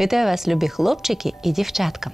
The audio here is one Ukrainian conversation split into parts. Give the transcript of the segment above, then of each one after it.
Вітаю вас, любі хлопчики і дівчатка.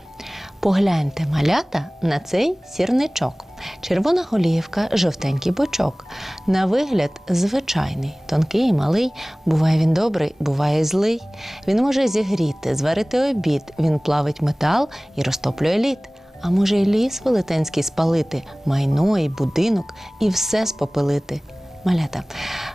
Погляньте малята на цей сірничок. Червона голівка, жовтенький бочок. На вигляд звичайний, тонкий і малий. Буває він добрий, буває злий. Він може зігріти, зварити обід, він плавить метал і розтоплює лід. А може й ліс велетенський спалити, майно і будинок, і все спопилити. Малята,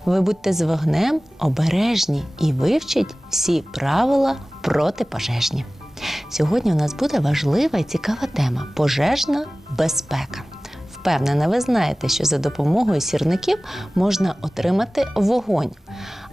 ви будьте з вогнем обережні і вивчіть всі правила протипожежні. Сьогодні у нас буде важлива і цікава тема пожежна безпека. Впевнена, ви знаєте, що за допомогою сірників можна отримати вогонь.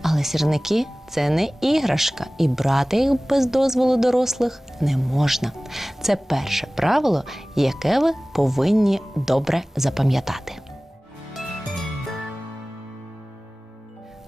Але сірники це не іграшка, і брати їх без дозволу дорослих не можна. Це перше правило, яке ви повинні добре запам'ятати.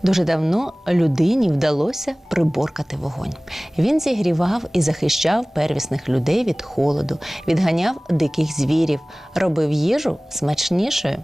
Дуже давно людині вдалося приборкати вогонь. Він зігрівав і захищав первісних людей від холоду, відганяв диких звірів, робив їжу смачнішою.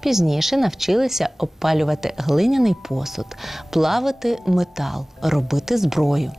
Пізніше навчилися обпалювати глиняний посуд, плавити метал, робити зброю.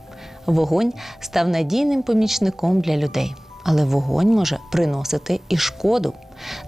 Вогонь став надійним помічником для людей. Але вогонь може приносити і шкоду.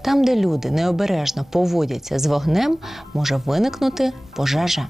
Там, де люди необережно поводяться з вогнем, може виникнути пожежа.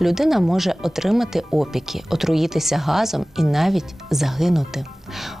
Людина може отримати опіки, отруїтися газом і навіть загинути.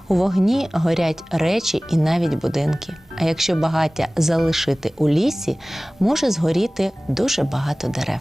У вогні горять речі і навіть будинки. А якщо багаття залишити у лісі, може згоріти дуже багато дерев.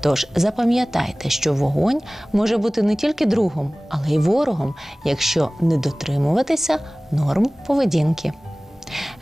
Тож запам'ятайте, що вогонь може бути не тільки другом, але й ворогом, якщо не дотримуватися норм поведінки.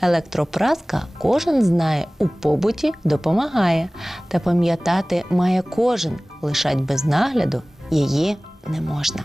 Електропраска кожен знає у побуті допомагає, та пам'ятати має кожен, лишать без нагляду її не можна.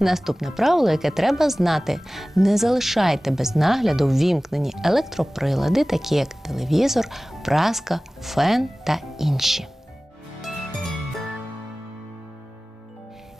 Наступне правило, яке треба знати: не залишайте без нагляду ввімкнені електроприлади, такі як телевізор, праска, фен та інші.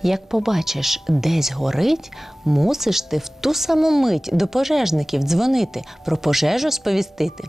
Як побачиш, десь горить, мусиш ти в ту саму мить до пожежників дзвонити, про пожежу сповістити.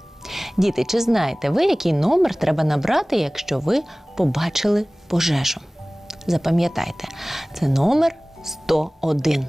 Діти, чи знаєте ви, який номер треба набрати, якщо ви побачили пожежу? Запам'ятайте, це номер 101.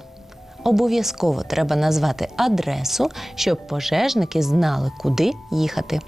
Обов'язково треба назвати адресу, щоб пожежники знали, куди їхати.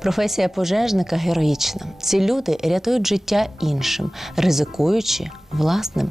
Професія пожежника героїчна. Ці люди рятують життя іншим, ризикуючи власним.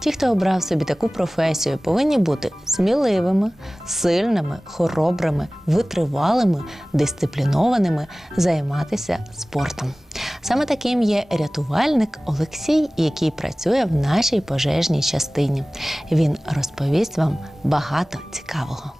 Ті, хто обрав собі таку професію, повинні бути сміливими, сильними, хоробрими, витривалими, дисциплінованими, займатися спортом. Саме таким є рятувальник Олексій, який працює в нашій пожежній частині. Він розповість вам багато цікавого.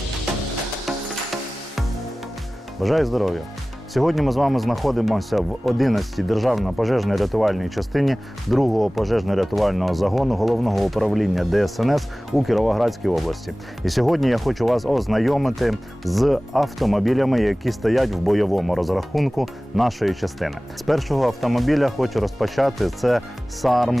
Бажаю здоров'я! Сьогодні ми з вами знаходимося в 11-й державно пожежно-рятувальній частині 2-го пожежно-рятувального загону головного управління DSNS у Кіровоградській області. І сьогодні я хочу вас ознайомити з автомобілями, які стоять в бойовому розрахунку нашої частини. З першого автомобіля хочу розпочати це SARM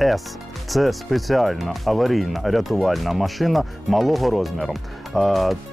S. Це спеціальна аварійна рятувальна машина малого розміру.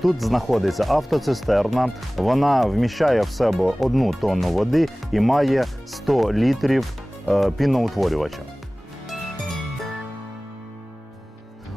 Тут знаходиться автоцистерна. Вона вміщає в себе одну тонну води і має 100 літрів е, піноутворювача.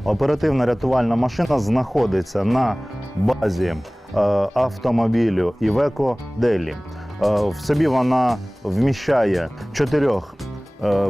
Оперативна рятувальна машина знаходиться на базі е, автомобілю Iveco Делі. Е, В собі вона вміщає чотирьох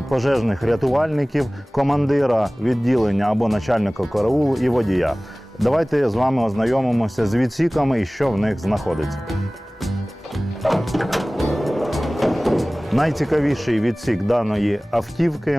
пожежних рятувальників, командира відділення або начальника караулу і водія. Давайте з вами ознайомимося з відсіками і що в них знаходиться. Найцікавіший відсік даної автівки,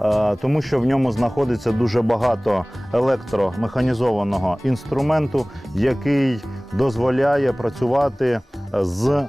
е, тому що в ньому знаходиться дуже багато електромеханізованого інструменту, який дозволяє працювати з е,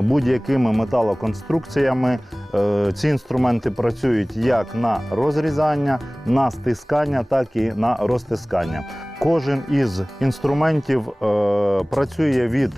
будь-якими металоконструкціями. Е, Ці інструменти працюють як на розрізання, на стискання, так і на розтискання. Кожен із інструментів е, працює від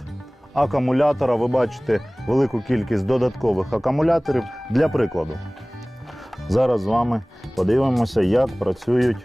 акумулятора. Ви бачите велику кількість додаткових акумуляторів. Для прикладу, Зараз з вами подивимося, як працюють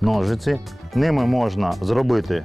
ножиці. Ними можна зробити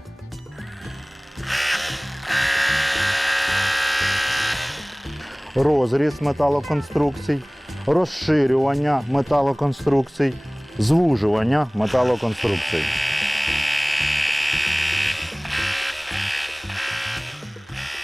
розріз металоконструкцій, розширювання металоконструкцій, звужування металоконструкцій.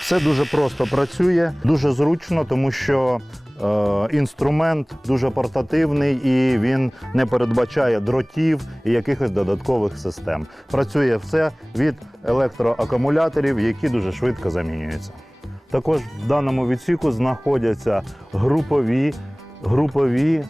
Все дуже просто працює, дуже зручно, тому що інструмент дуже портативний і він не передбачає дротів і якихось додаткових систем. Працює все від електроакумуляторів, які дуже швидко замінюються. Також в даному відсіку знаходяться групові, групові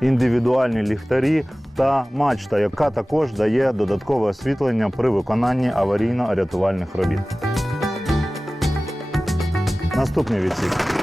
індивідуальні ліхтарі та мачта, яка також дає додаткове освітлення при виконанні аварійно-рятувальних робіт. Наступний відсік.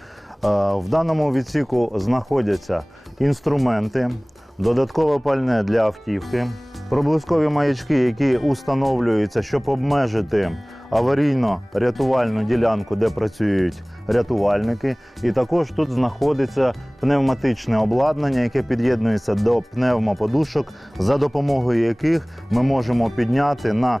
Е, В даному відсіку знаходяться інструменти, додаткове пальне для автівки, проблискові маячки, які установлюються, щоб обмежити аварійно-рятувальну ділянку, де працюють рятувальники. І також тут знаходиться пневматичне обладнання, яке під'єднується до пневмоподушок, за допомогою яких ми можемо підняти на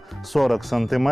40 см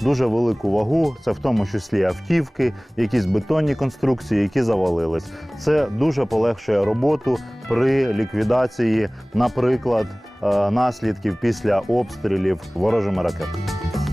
дуже велику вагу. Це в тому числі автівки, якісь бетонні конструкції, які завалились. Це дуже полегшує роботу при ліквідації, наприклад, е, наслідків після обстрілів ворожими ракетами.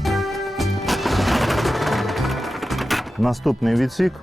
Наступний відсік.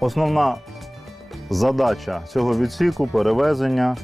Основна задача цього відсіку перевезення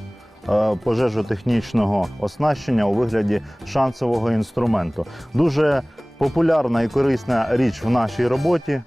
е, пожежотехнічного оснащення у вигляді шансового інструменту. Дуже популярна і корисна річ в нашій роботі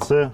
це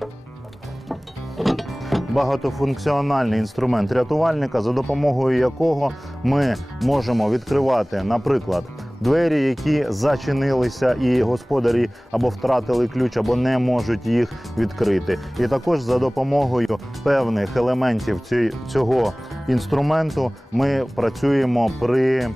багатофункціональний інструмент рятувальника, за допомогою якого ми можемо відкривати, наприклад, двері, які зачинилися, і господарі або втратили ключ, або не можуть їх відкрити. І також за допомогою певних елементів цього інструменту ми працюємо при е,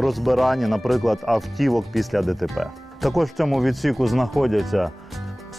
розбиранні, наприклад, автівок після ДТП. Також в цьому відсіку знаходяться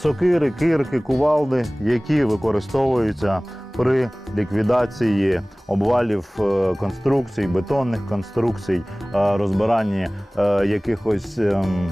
сокири, кирки, кувалди, які використовуються при ліквідації обвалів е, конструкцій, бетонних конструкцій, е, розбиранні е, якихось. ем,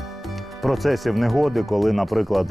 Процесів негоди, коли, наприклад,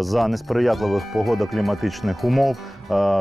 за несприятливих погодокліматичних умов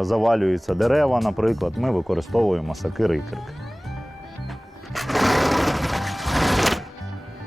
завалюються дерева, наприклад, ми використовуємо сокири і кирки.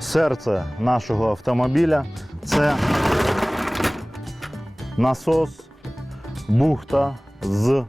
Серце нашого автомобіля це насос, бухта з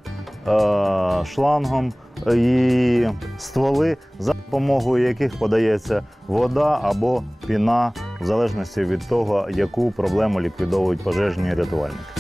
е, шлангом і стволи, за допомогою яких подається вода або піна, в залежності від того, яку проблему ліквідовують пожежні рятувальники.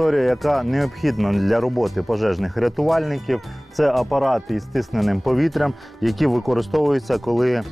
Історія, яка необхідна для роботи пожежних рятувальників, це апарати із стисненим повітрям, які використовуються, коли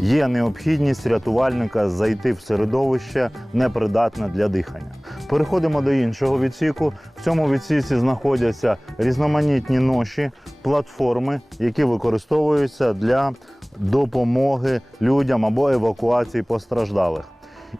є необхідність рятувальника зайти в середовище непридатне для дихання. Переходимо до іншого відсіку. В цьому відсіці знаходяться різноманітні ноші, платформи, які використовуються для допомоги людям або евакуації постраждалих.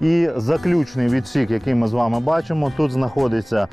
І заключний відсік, який ми з вами бачимо, тут знаходиться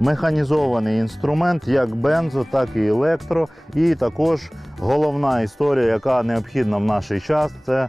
механізований інструмент, як бензо, так і електро. І також головна історія, яка необхідна в наш час, це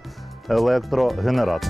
електрогенератор.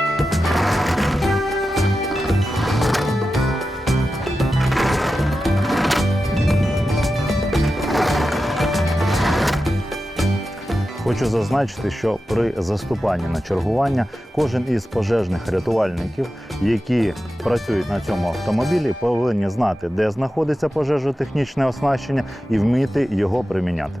Хочу зазначити, що при заступанні на чергування кожен із пожежних рятувальників, які працюють на цьому автомобілі, повинні знати, де знаходиться пожежотехнічне оснащення і вміти його приміняти.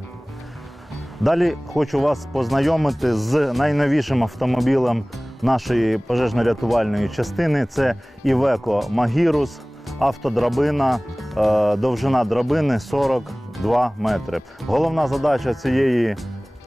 Далі хочу вас познайомити з найновішим автомобілем нашої пожежно-рятувальної частини. Це Iveco Magirus, автодрабина, е, довжина драбини 42 метри. Головна задача цієї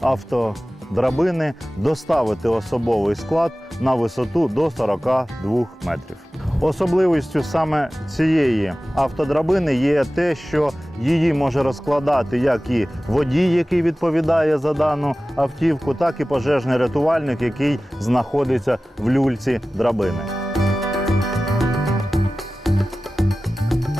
автодрабини доставити особовий склад на висоту до 42 метрів. Особливістю саме цієї автодрабини є те, що її може розкладати як і водій, який відповідає за дану автівку, так і пожежний рятувальник, який знаходиться в люльці драбини.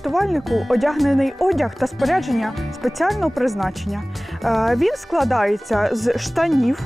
Рятувальнику одягнений одяг та спорядження спеціального призначення. Е, Він складається з штанів,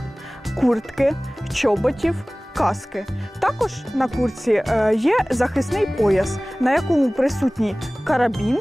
куртки, чоботів, каски. Також на куртці е, є захисний пояс, на якому присутній карабін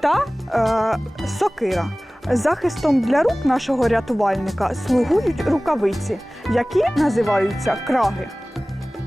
та е, сокира. Захистом для рук нашого рятувальника слугують рукавиці, які називаються краги.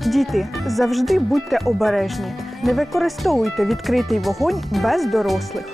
Діти, завжди будьте обережні. Не використовуйте відкритий вогонь без дорослих,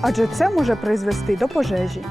адже це може призвести до пожежі.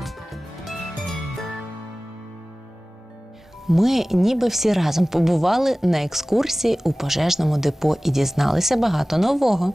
Ми ніби всі разом побували на екскурсії у пожежному депо і дізналися багато нового.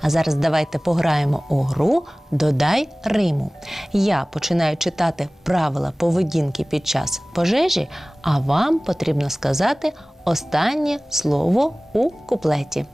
А зараз давайте пограємо у гру Додай Риму. Я починаю читати правила поведінки під час пожежі, а вам потрібно сказати останнє слово у куплеті.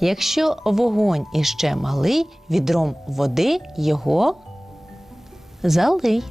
Якщо вогонь іще малий, відром води його залий.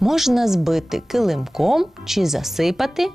Можна збити килимком чи засипати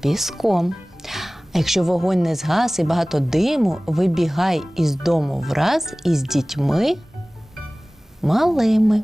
піском. А якщо вогонь не згас і багато диму, вибігай із дому враз із дітьми малими.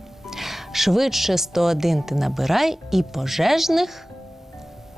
Швидше 101 ти набирай і пожежних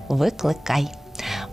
викликай.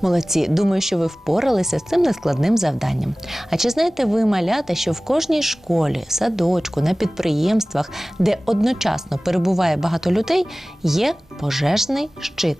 Молодці, думаю, що ви впоралися з цим нескладним завданням. А чи знаєте ви, малята, що в кожній школі, садочку, на підприємствах, де одночасно перебуває багато людей, є пожежний щит.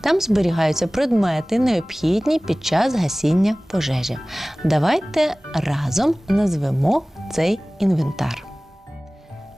Там зберігаються предмети, необхідні під час гасіння пожежі. Давайте разом назвемо цей інвентар.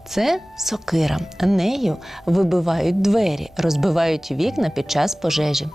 Це сокира. Нею вибивають двері, розбивають вікна під час пожежі.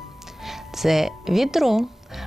Це відро.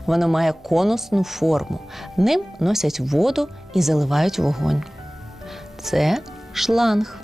Воно має конусну форму. Ним носять воду і заливають вогонь. Це шланг.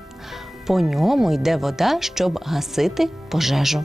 По ньому йде вода, щоб гасити пожежу.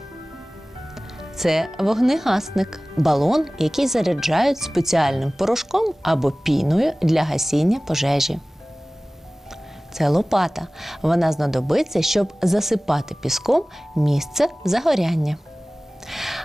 Це вогнегасник, балон, який заряджають спеціальним порошком або піною для гасіння пожежі. Це лопата. Вона знадобиться, щоб засипати піском місце загоряння.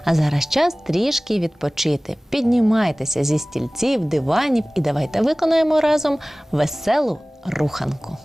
А зараз час трішки відпочити. Піднімайтеся зі стільців, диванів і давайте виконаємо разом веселу руханку.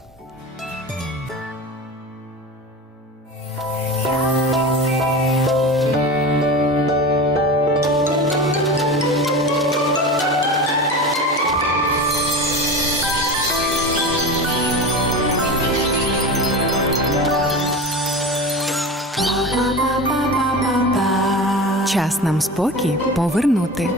Нам спокій повернути.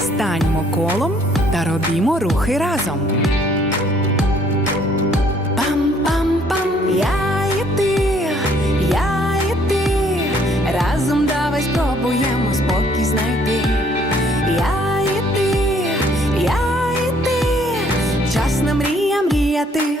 Станьмо колом та робімо рухи разом. Пам-пам-пам, я і ти, я і ти. Разом давай спробуємо спокій знайти. Я і ти, я і ти. Час на мрія мріяти.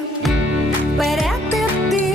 Вперед іти.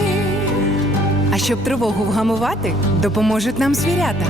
А щоб тривогу вгамувати, допоможуть нам звірята.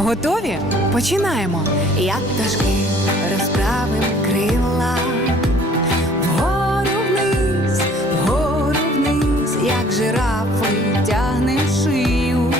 Готові? Починаємо. Як пташки розправим крила. Вгору вниз, вгору вниз, як жирафи тягне шию.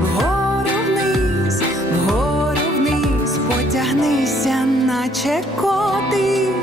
Вгору вниз, вгору вниз, потягнися, наче котик,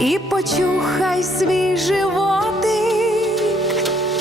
і почухай свій животик.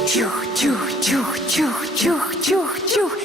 Чух, чух, чух, чух, чух, чух, чух,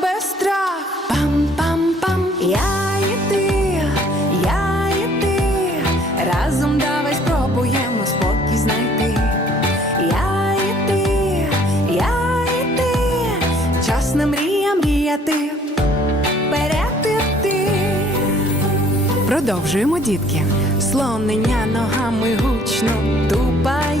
Продовжуємо, дітки. Слонення ногами гучно тупає.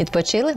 Відпочили?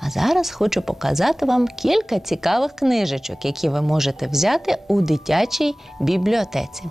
А зараз хочу показати вам кілька цікавих книжечок, які ви можете взяти у дитячій бібліотеці.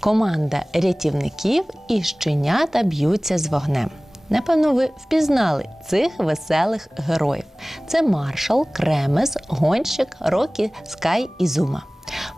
Команда рятівників і щенята б'ються з вогнем. Напевно, ви впізнали цих веселих героїв. Це маршал, кремез, гонщик, Рокі, Скай і Зума.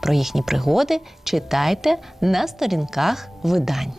Про їхні пригоди читайте на сторінках видань.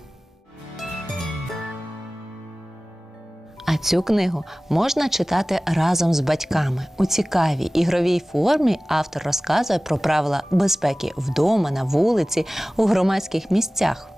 Цю книгу можна читати разом з батьками. У цікавій ігровій формі автор розказує про правила безпеки вдома, на вулиці, у громадських місцях.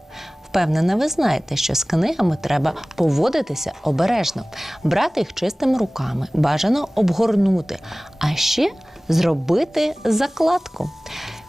Впевнена, ви знаєте, що з книгами треба поводитися обережно, брати їх чистими руками, бажано обгорнути, а ще зробити закладку.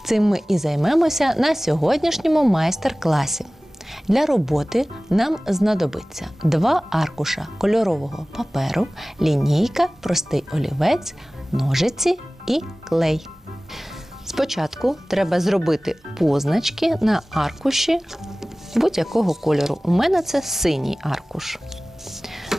Цим ми і займемося на сьогоднішньому майстер-класі. Для роботи нам знадобиться два аркуша кольорового паперу, лінійка, простий олівець, ножиці і клей. Спочатку треба зробити позначки на аркуші будь-якого кольору. У мене це синій аркуш.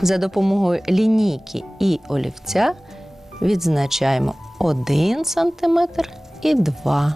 За допомогою лінійки і олівця відзначаємо 1 см і 2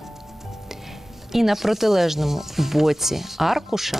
і на протилежному боці аркуша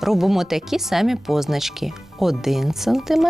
робимо такі самі позначки: 1 см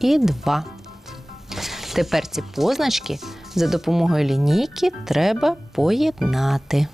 і 2. Тепер ці позначки за допомогою лінійки треба поєднати.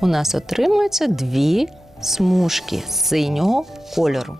У нас отримуються дві смужки синього кольору.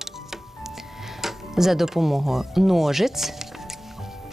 За допомогою ножиць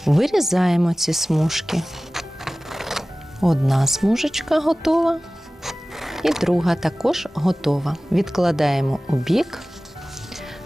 вирізаємо ці смужки. Одна смужечка готова. І друга також готова. Відкладаємо у бік.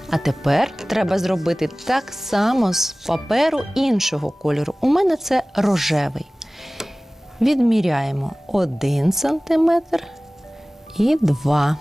А тепер треба зробити так само з паперу іншого кольору. У мене це рожевий. Відміряємо 1 см і 2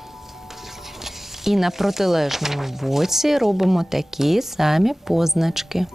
І на протилежному боці робимо такі самі позначки.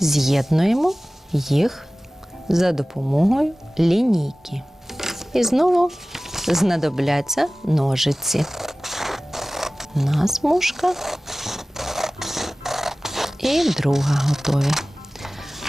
З'єднуємо їх за допомогою лінійки. І знову знадобляться ножиці. Одна смужка і друга готові.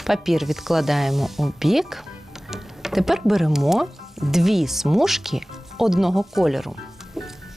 Папір відкладаємо у бік. Тепер беремо дві смужки одного кольору.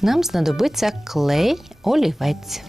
Нам знадобиться клей олівець.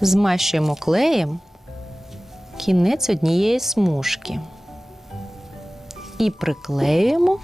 Змащуємо клеєм кінець однієї смужки. І приклеюємо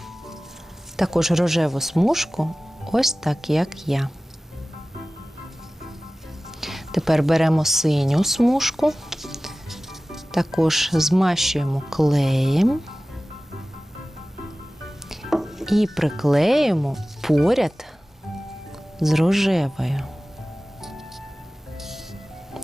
також рожеву смужку, ось так, як я. Тепер беремо синю смужку, також змащуємо клеєм і приклеюємо поряд з рожевою.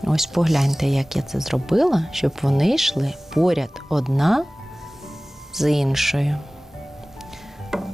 Ось погляньте, як я це зробила, щоб вони йшли поряд одна з іншою.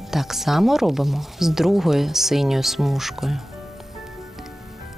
Так само робимо з другою синьою смужкою.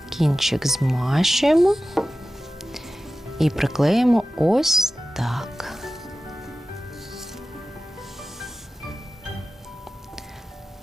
Кінчик змащуємо і приклеїмо ось так.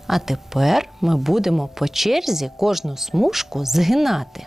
А тепер ми будемо по черзі кожну смужку згинати.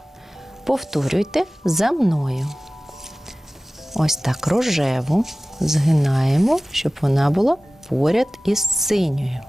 Повторюйте за мною. Ось так рожеву згинаємо, щоб вона була поряд із синьою.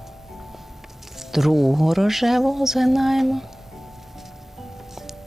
Другу рожеву згинаємо.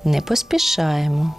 Не поспішаємо,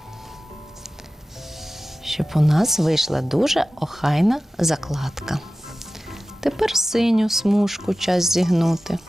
щоб у нас вийшла дуже охайна закладка. Тепер синю смужку час зігнути.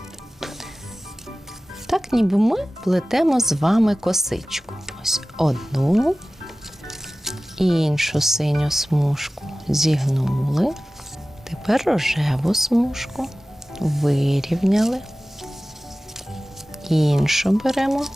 Так, ніби ми плетемо з вами косичку. Ось одну іншу синю смужку зігнули. Тепер рожеву смужку вирівняли. Іншу беремо.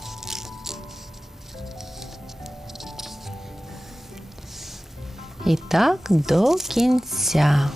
І так до кінця.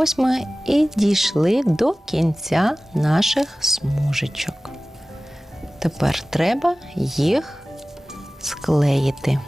Ось ми і дійшли до кінця наших смужечок. Тепер треба їх склеїти.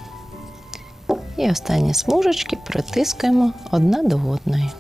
І останні смужечки притискаємо одна до одної.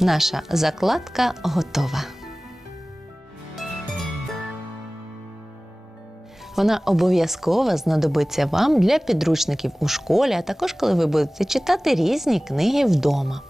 Наша закладка готова. Вона обов'язково знадобиться вам для підручників у школі, а також коли ви будете читати різні книги вдома.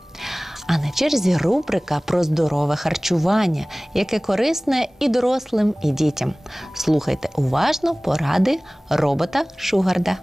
А на черзі рубрика про здорове харчування, яке корисне і дорослим, і дітям. Слухайте уважно поради робота Шугарда.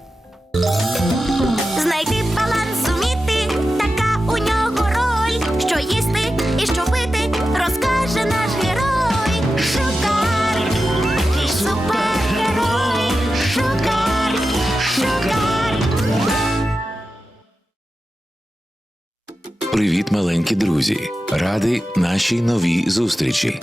Друзі! Радий нашій новій зустрічі.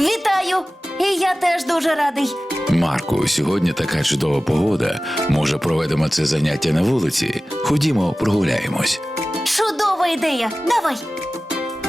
Вітаю! І я теж дуже радий. Марку, сьогодні така чудова погода. Може, проведемо це заняття на вулиці? Ходімо, прогуляємось. Чудова ідея. Давай.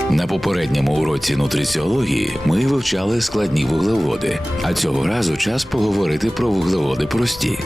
На попередньому уроці нутриціології ми вивчали складні вуглеводи, а цього разу час поговорити про вуглеводи прості.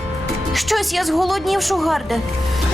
Щось я зголоднів, Шугарде.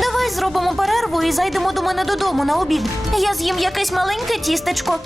Давай зробимо перерву і зайдемо до мене додому на обід. Я з'їм якесь маленьке тістечко.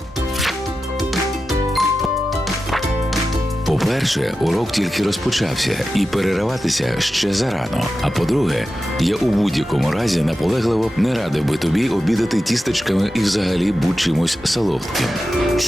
По-перше, урок тільки розпочався, і перериватися ще зарано. А по-друге, я у будь-якому разі наполегливо не радив би тобі обідати тістечками і взагалі будь чимось солодким.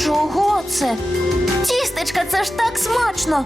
Чого це? Тістечка, це ж так смачно.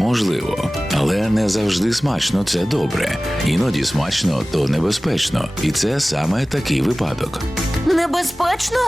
Можливо, але не завжди смачно це добре. Іноді смачно то небезпечно, і це саме такий випадок. Небезпечно?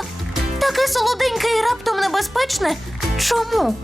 Таке солоденьке і раптом небезпечне? Чому?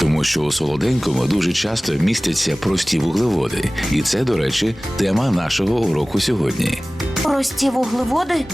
Тому що у солоденькому дуже часто містяться прості вуглеводи, і це, до речі, тема нашого уроку сьогодні. Прості вуглеводи.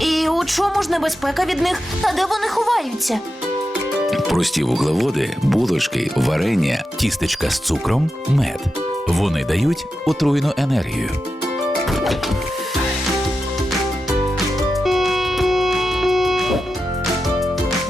І у чому ж небезпека від них та де вони ховаються? Прості вуглеводи, булочки, варення, тістечка з цукром, мед. Вони дають отруйну енергію.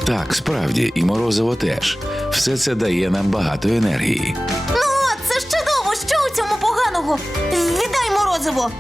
Так, справді, і морозиво теж. Все це дає нам багато енергії. Ну, це ж чудово! Що у цьому поганого? Віддай морозиво!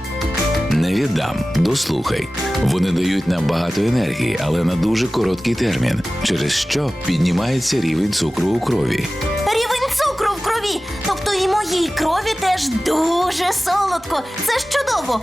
Не віддам, дослухай. Вони дають нам багато енергії, але на дуже короткий термін, через що піднімається рівень цукру у крові. Рівень цукру в крові. Тобто і моїй крові теж дуже солодко. Це ж чудово.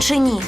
Чи ні?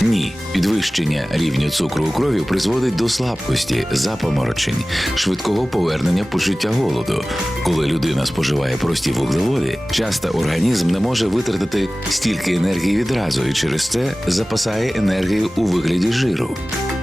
Ні, підвищення рівня цукру у крові призводить до слабкості, запоморочень, швидкого повернення почуття голоду. Коли людина споживає прості вуглеводи, часто організм не може витратити стільки енергії відразу і через це запасає енергію у вигляді жиру.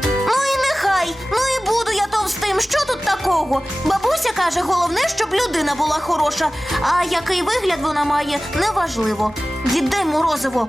Ну і нехай. Ну і буду я товстим. Що тут такого? Бабуся каже, головне, щоб людина була хороша. А який вигляд вона має, неважливо. Віддай морозиво.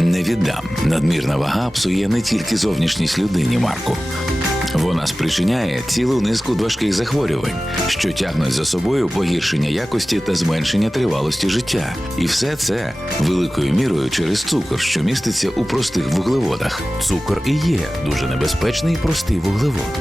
Не віддам. Надмірна вага псує не тільки зовнішність людині, Марку. Вона спричиняє цілу низку важких захворювань, що тягнуть за собою погіршення якості та зменшення тривалості життя. І все це великою мірою через цукор, що міститься у простих вуглеводах. Цукор і є дуже небезпечний простий вуглевод.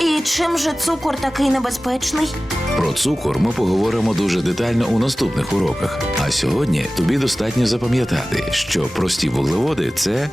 І чим же цукор такий небезпечний? Про цукор ми поговоримо дуже детально у наступних уроках. А сьогодні тобі достатньо запам'ятати, що прості вуглеводи це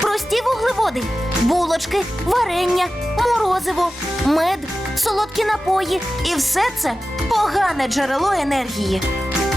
Прості вуглеводи, булочки, варення, морозиво, мед, солодкі напої. І все це погане джерело енергії.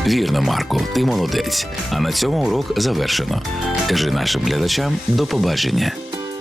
Вірно, Марко, ти молодець. А на цьому урок завершено. Кажи нашим глядачам до побачення.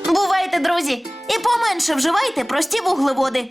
Бувайте, друзі, і поменше вживайте прості вуглеводи.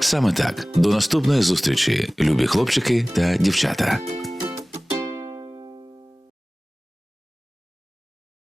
Саме так, до наступної зустрічі, любі хлопчики та дівчата.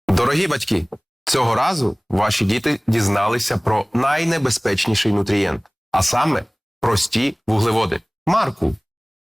Дорогі батьки, цього разу ваші діти дізналися про найнебезпечніший нутрієнт, а саме прості вуглеводи. Марку,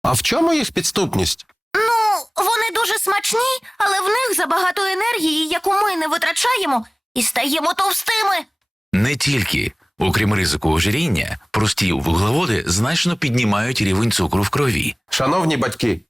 а в чому їх підступність? Ну, вони дуже смачні, але в них забагато енергії, яку ми не витрачаємо, і стаємо товстими. Не тільки, окрім ризику ожиріння, прості вуглеводи значно піднімають рівень цукру в крові. Шановні батьки,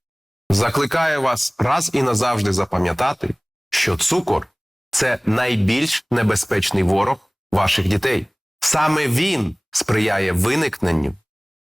закликаю вас раз і назавжди запам'ятати, що цукор це найбільш небезпечний ворог ваших дітей. Саме він сприяє виникненню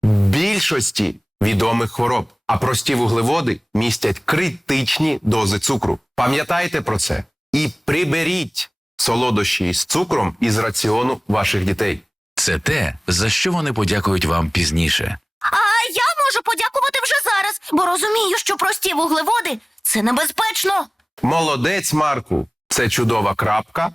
більшості відомих хвороб, а прості вуглеводи містять критичні дози цукру. Пам'ятайте про це і приберіть солодощі з цукром із раціону ваших дітей. Це те, за що вони подякують вам пізніше. А я можу подякувати вже зараз, бо розумію, що прості вуглеводи це небезпечно. Молодець, Марку! Це чудова крапка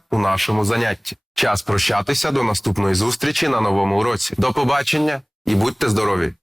у нашому занятті. Час прощатися до наступної зустрічі на новому уроці. До побачення і будьте здорові!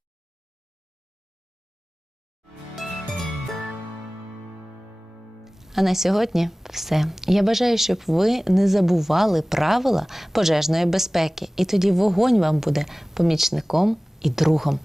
А на сьогодні все. Я бажаю, щоб ви не забували правила пожежної безпеки, і тоді вогонь вам буде помічником і другом.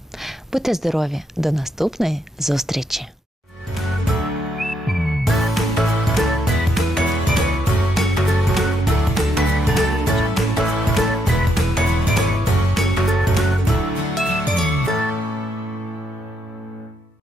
Будьте здорові! До наступної зустрічі!